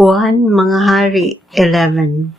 1 Mga Hari 11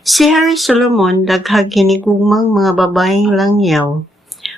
Si Hari Solomon daghag hinigugmang mga babaeng langyaw.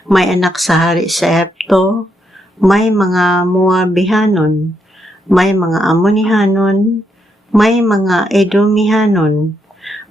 May anak sa hari sa Epto, may mga Moabihanon, may mga Amonihanon, may mga Edomihanon,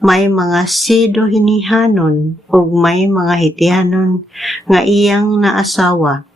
may mga Sidohinihanon, ug may mga Hitihanon nga iyang naasawa.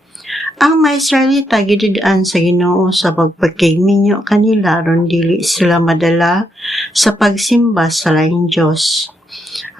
Ang mga Israelita gididaan sa Ginoo sa pagpakigminyo kanila ron dili sila madala sa pagsimba sa laing Dios.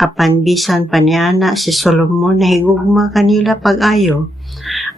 Apan bisan paniana si Solomon nahigugma kanila pag-ayo.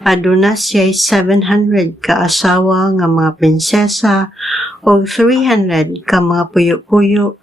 Aduna siya 700 ka asawa nga mga prinsesa o 300 ka mga puyo-puyo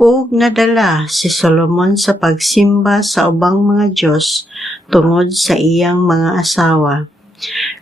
ug nadala si Solomon sa pagsimba sa ubang mga Diyos tungod sa iyang mga asawa.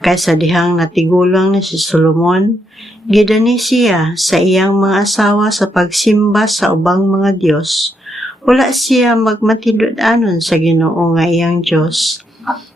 Kaysa dihang natigulang na si Solomon, gidani siya sa iyang mga asawa sa pagsimba sa ubang mga Diyos. Wala siya magmatidod-anon sa ginoo nga iyang Diyos.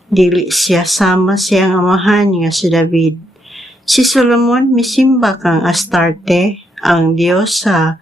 Dili siya sama siyang amahan nga si David. Si Solomon misimba kang Astarte, ang Diyosa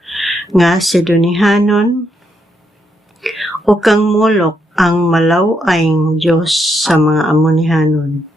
nga Sidonihanon, o kang Molok ang malaw ayng Diyos sa mga Amonihanon.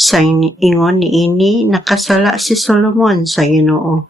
Sa ingon ni ini, nakasala si Solomon sa Ginoo.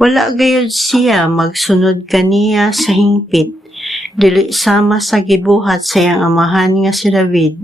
Wala gayud siya magsunod kaniya sa hingpit, dili sama sa gibuhat sa iyang amahan nga si David.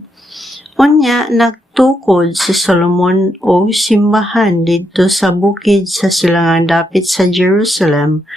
Unya, nagtukod si Solomon o simbahan dito sa bukid sa silangang dapit sa Jerusalem,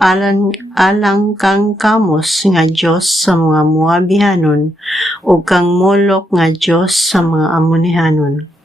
alang, alang kang kamos nga Diyos sa mga Moabihanon o kang Molok nga Diyos sa mga Amonihanon.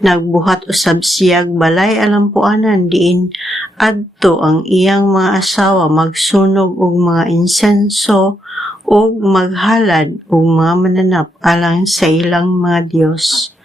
Nagbuhat usab siyag balay alampuanan diin adto ang iyang mga asawa magsunog og mga insenso ug maghalad og mga mananap alang sa ilang mga Dios.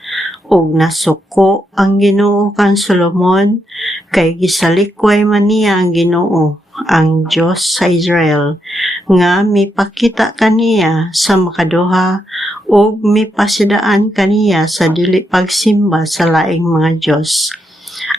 ug nasuko ang Ginoo kan Solomon kay gisalikway man niya ang Ginoo ang Dios sa Israel nga mipakita kaniya sa makaduha ug mipasidaan kaniya sa dili pagsimba sa laing mga Dios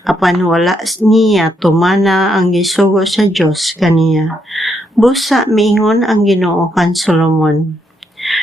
apan wala niya tumana ang gisugo sa Dios kaniya. Busa miingon ang Ginoo kan Solomon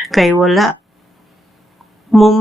kay wala mo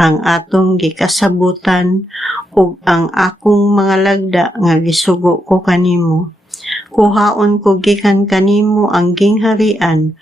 ang atong gikasabutan ug ang akong mga lagda nga gisugo ko kanimo. Kuhaon ko gikan kanimo ang gingharian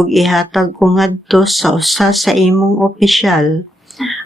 ug ihatag ko ngadto sa usa sa imong opisyal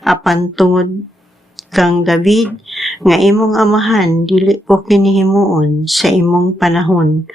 apan tungod kang David nga imong amahan dili ko kinihimuon sa imong panahon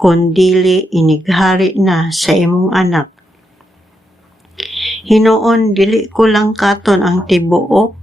kun dili inighari na sa imong anak. Hinoon dili ko lang katon ang tibuok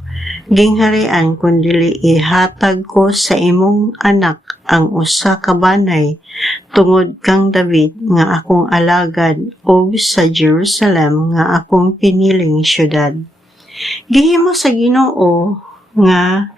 gingharian kun dili ihatag ko sa imong anak ang usa ka banay tungod kang David nga akong alagad o sa Jerusalem nga akong piniling syudad. Gihimo sa Ginoo nga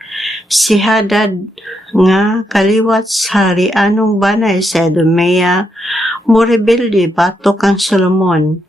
si Hadad nga kaliwat sa harianong banay sa Edomea mo rebelde batok kang Solomon?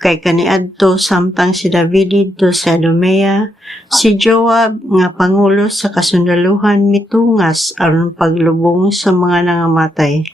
Kay kaniadto samtang si David dito sa Edomea si Joab nga pangulo sa kasundaluhan mitungas aron paglubong sa mga nangamatay.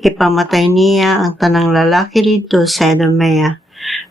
Ipamatay niya ang tanang lalaki dito sa Edomea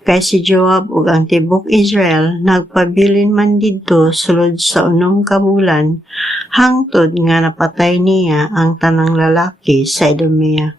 kay si Joab ug ang tibok Israel nagpabilin man didto sulod sa unom ka bulan hangtod nga napatay niya ang tanang lalaki sa Edomea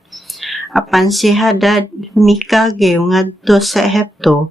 apan si Hadad mikage ngadto sa Ehipto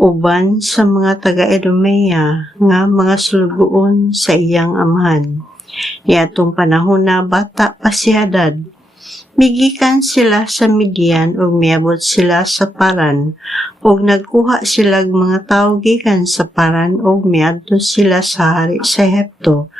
uban sa mga taga-Edomea nga mga sulugoon sa iyang amahan. Niatong panahon na bata pa si Hadad, migikan sila sa Midian ug miabot sila sa Paran ug nagkuha sila mga tawo gikan sa Paran ug miadto sila sa hari sa Ehipto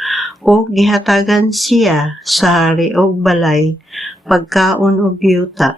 ug gihatagan siya sa hari ug balay pagkaon ug yuta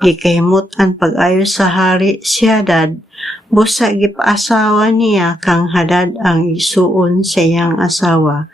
gikahimot ang pag-ayo sa hari si Hadad busa gipaasawa niya kang Hadad ang isuon sa iyang asawa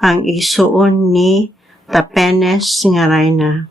ang isuon ni Tapenes nga Rayna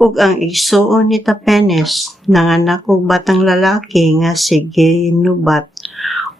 ug ang isuon ni Tapenes nanganak og batang lalaki nga si Ginubat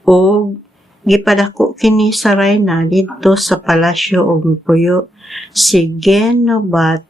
ug gipadako kini sa Rayna didto sa palasyo og puyo. Si Genubat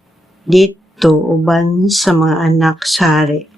dito uban sa mga anak sa hari.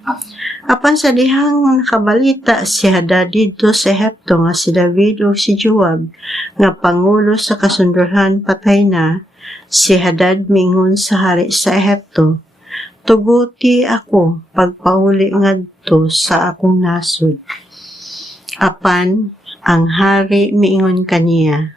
Apan sa dihang nakabalita si Hadad dito sa Hepto nga si David o si Joab nga pangulo sa kasunduran patay na, si Hadad mingon sa hari sa Ehipto, Tuguti ako pagpauli ngadto sa akong nasod. Apan, ang hari miingon kaniya,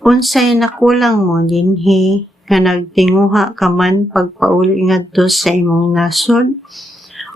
Unsay nakulang mo dinhi nga nagtinguha ka man pagpauli ngadto sa imong nasod?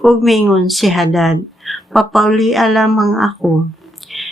Ug mingon si Hadad, papauli lamang ako.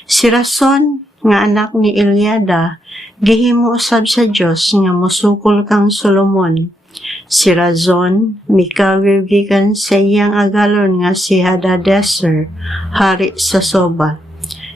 Si Rason nga anak ni Eliada, gihimo usab sa Dios nga musukol kang Solomon. Si Razon, mikawir gikan sa iyang agalon nga si Hadadeser, hari sa Soba.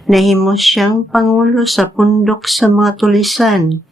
Nahimo siyang pangulo sa pundok sa mga tulisan.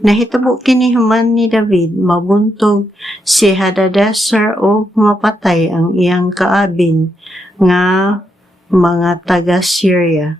Nahitabo kini human ni David mabuntog si Hadadeser o mapatay ang iyang kaabin nga mga taga Syria.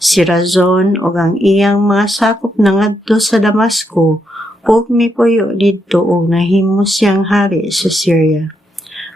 Si Razon o ang iyang mga sakop na ngadto sa Damasco ug mipuyo didto og nahimo siyang hari sa Syria.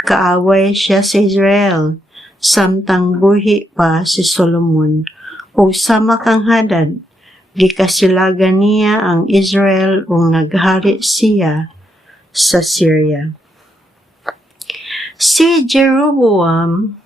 Kaaway siya sa Israel, samtang buhi pa si Solomon, ug sama kang hadad, gikasilagan niya ang Israel ug naghari siya sa Syria. Si Jeroboam,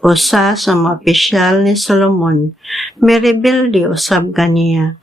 usa sa mga opisyal ni Solomon, may rebelde usab kaniya.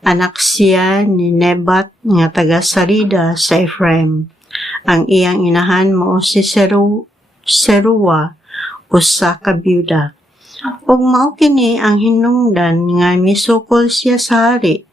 Anak siya ni Nebat nga taga Sarida sa Ephraim. Ang iyang inahan mao si Seru, Serua usa ka byuda. Ug mao kini ang hinungdan nga misukol siya sa hari.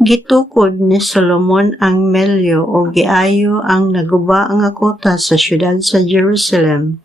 Gitukod ni Solomon ang melyo o giayo ang naguba nga kota sa syudad sa Jerusalem.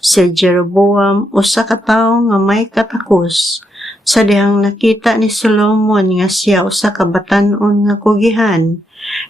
Si Jeroboam usa ka tawo nga may katakos sa dihang nakita ni Solomon nga siya usa ka batan-on nga kugihan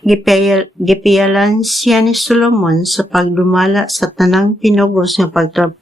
gipayal, gipiyalan siya ni Solomon sa pagdumala sa tanang pinugos nga pagtra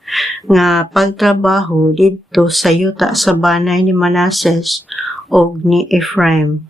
nga pagtrabaho didto sa yuta sa banay ni Manases og ni Ephraim.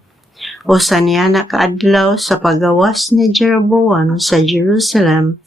O sa niya nakaadlaw sa pagawas ni Jeroboam sa Jerusalem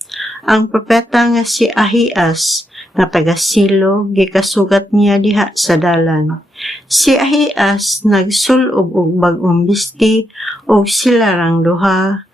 ang propeta nga si Ahias nga taga Silo gikasugat niya diha sa dalan Si Ahias nagsulob og bag-ong bisti og sila rang duha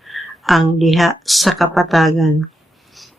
ang diha sa kapatagan.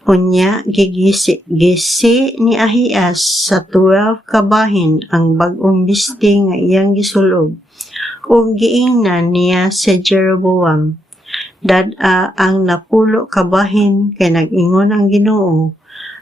Unya gigisi gisi ni Ahias sa 12 kabahin ang bag-ong bisti nga iyang gisulob ug giingnan niya si Jeroboam dad-a ang napulo kabahin kay nag-ingon ang Ginoo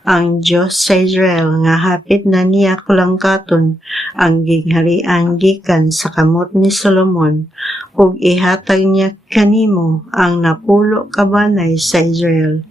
ang Diyos sa Israel nga hapit na niya kulangkaton ang gingharian gikan sa kamot ni Solomon ug ihatag niya kanimo ang napulo kabanay sa Israel.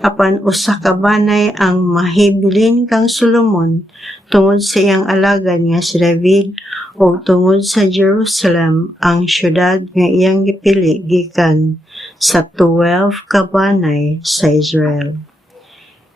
Apan usa ka banay ang mahibilin kang Solomon tungod sa iyang alagad nga si David o tungod sa Jerusalem ang syudad nga iyang gipili gikan sa 12 kabanay sa Israel.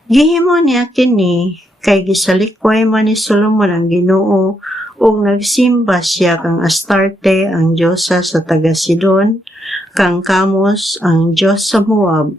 Gihimo niya kini kay gisalikway man ni Solomon ang Ginoo ug nagsimba siya kang Astarte ang diyosa sa taga Sidon, kang Kamos ang Diyos sa Moab,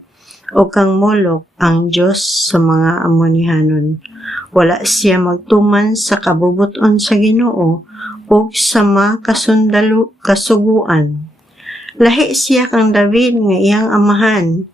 o kang Molok ang Diyos sa mga Amonihanon. Wala siya magtuman sa kabubuton sa Ginoo ug sa makasundalo kasuguan. Lahi siya kang David nga iyang amahan,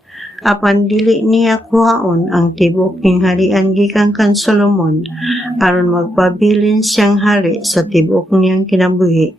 apan dili niya kuhaon ang tibok ning harian gikan kan Solomon aron magpabilin siyang hari sa tibok niyang kinabuhi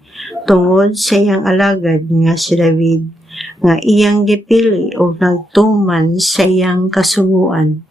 tungod sa iyang alagad nga si David nga iyang gipili o nagtuman sa iyang kasuguan.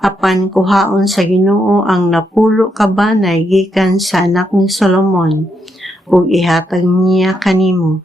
Apan kuhaon sa Ginoo ang napulo kabanay gikan sa anak ni Solomon ug ihatag niya kanimo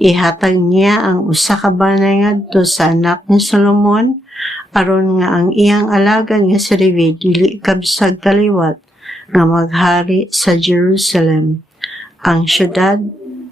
Ihatag niya ang usa ka banay ngadto sa anak ni Solomon aron nga ang iyang alagad nga si David dili kabsag kaliwat nga maghari sa Jerusalem. Ang syudad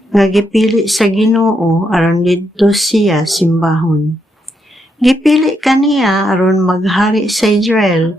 nga gipili sa Ginoo aron didto siya simbahon. Gipili kaniya aron maghari sa Israel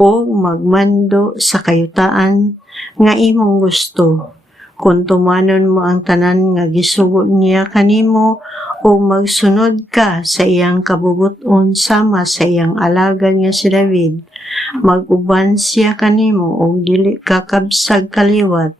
o magmando sa kayutaan nga imong gusto kung tumanon mo ang tanan nga gisugo niya kanimo o magsunod ka sa iyang kabubuton sama sa iyang alagad nga si David maguban siya kanimo o dili ka kabsag kaliwat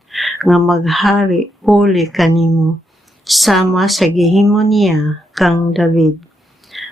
nga maghari uli kanimo sama sa gihimo niya kang David.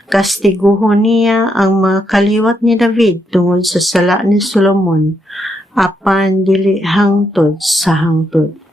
Kastiguhon niya ang mga kaliwat ni David tungod sa sala ni Solomon apan dili hangtod sa hangtod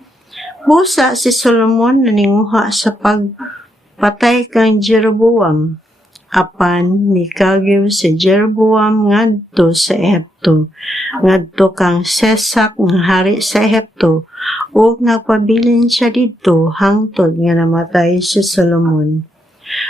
Busa si Solomon naninguha sa pagpatay kang Jeroboam. Apan mikagyo si Jeroboam ngadto sa Ehipto. Ngadto kang sesak nga hari sa Ehipto ug nagpabilin siya didto hangtod nga namatay si Solomon.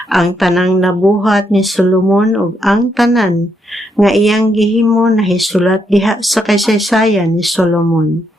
Ang tanang nabuhat ni Solomon ug ang tanan nga iyang gihimo nahisulat diha sa kasaysayan ni Solomon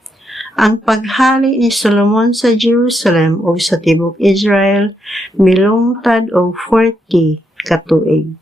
ang paghali ni Solomon sa Jerusalem o sa tibok Israel milungtad og 40 katuig.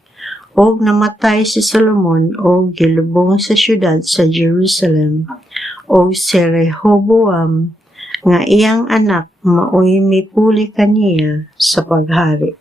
Og namatay si Solomon og gilubong sa syudad sa Jerusalem og si Rehoboam nga iyang anak maoy mipuli kaniya sa paghari.